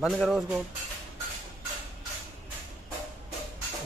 बंद करो उसको।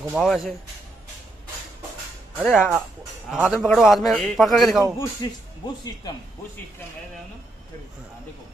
घुमाओ ऐसे। अरे हाथ में पकड़ो हाथ में पकड़ के दिखाओ। बूस्ट सिस- बुश सिस्टम बूस्ट सिस्टम है ना देखो।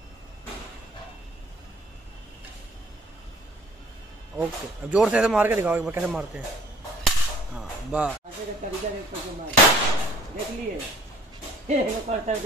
ओके अब ज़ोर से ऐसे मार के दिखाओ एक बार कैसे मारते हैं। हाँ बस तरीका देख के मार। देख लिए। पड़ता है